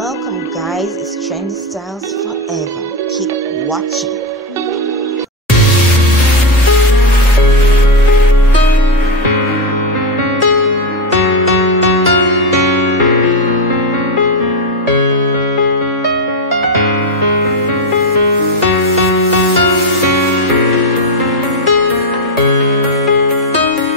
Welcome, guys. It's Trendy Styles forever. Keep watching.